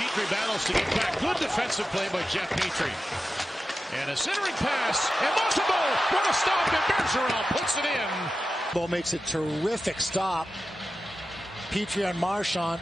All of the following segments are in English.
Petry battles to get back. Good defensive play by Jeff Petry. And a centering pass. And what a stop. And Bergeron puts it in. Bo makes a terrific stop. Petry on Marchand.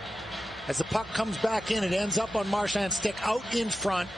As the puck comes back in, it ends up on Marchand's stick out in front.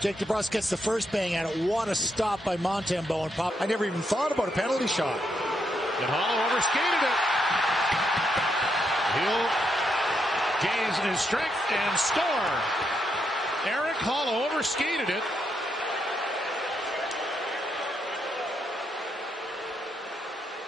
Jake DeBrusk gets the first bang at it. What a stop by Montembeault and Pop. I never even thought about a penalty shot. And Haula overskated it. He'll gain his strength and score. Eric Haula overskated it.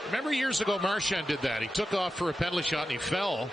Remember years ago, Marchand did that. He took off for a penalty shot and he fell,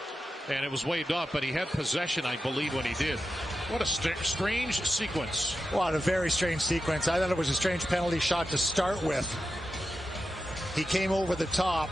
and it was waved off, but he had possession, I believe, when he did. What a st strange sequence. What a very strange sequence. I thought it was a strange penalty shot to start with. He came over the top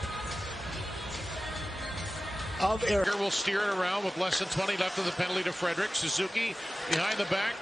of. Here will steer it around with less than 20 left of the penalty to Frederic. Suzuki behind the back.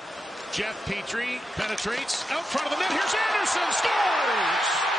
Jeff Petry penetrates out front of the net. Here's Anderson. Scores!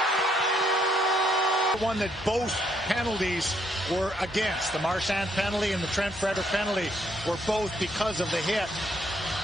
one that both penalties were against. The Marchand penalty and the Trent Frederic penalty were both because of the hit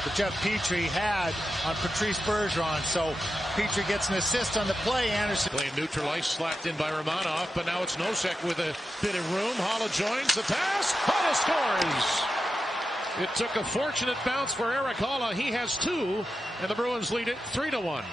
that Jeff Petry had on Patrice Bergeron. So Petry gets an assist on the play. Anderson. Playing neutral ice, slapped in by Romanov, but now it's Nosek with a bit of room. Haula joins the pass. Haula scores. It took a fortunate bounce for Eric Haula. He has two, and the Bruins lead it three to one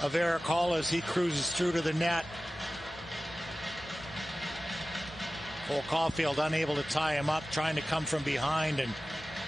of Eric Haula as he cruises through to the net. Cole Caufield unable to tie him up, trying to come from behind and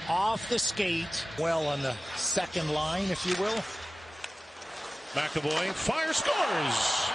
off the skate. Well on the second line, if you will. McAvoy fire scores.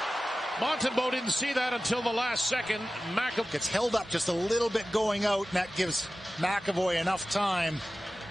Montembeault didn't see that until the last second. McAvoy gets held up just a little bit going out, and that gives McAvoy enough time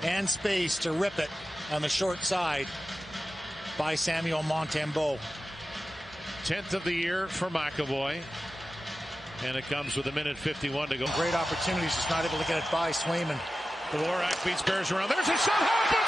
and space to rip it on the short side by Samuel Montembeault. 10th of the year for McAvoy. And it comes with a minute 51 to go. Great opportunities, just not able to get it by Swayman. Dvorak beats Bergeron. There's a shot, Hoffman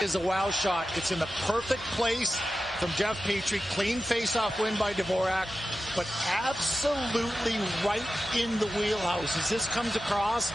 scores! Is a wow shot. It's in the perfect place from Jeff Petry. Clean face-off win by Dvorak, but absolutely right in the wheelhouse. As this comes across,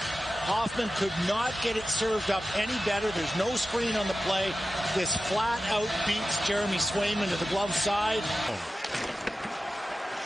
Hoffman could not get it served up any better. There's no screen on the play. This flat out beats Jeremy Swayman to the glove side.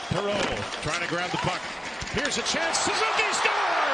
Perreault trying to grab the puck. Here's a chance. Suzuki scores!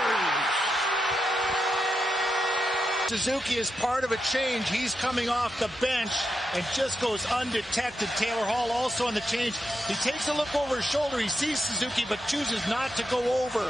Suzuki is part of a change. He's coming off the bench and just goes undetected. Taylor Hall also on the change. He takes a look over his shoulder. He sees Suzuki but chooses not to go over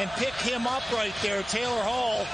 and pick him up right there. Taylor Hall.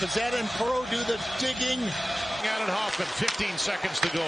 Pezzetta and Perreault do the digging. Out at Hoffman, 15 seconds to go.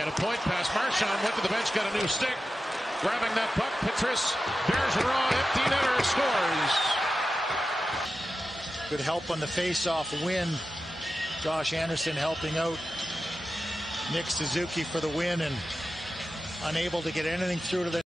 And a point pass. Marchand went to the bench, got a new stick. Grabbing that puck, Patrice Bergeron, empty netter, scores. Good help on the face-off win. Josh Anderson helping out Nick Suzuki for the win and unable to get anything through to the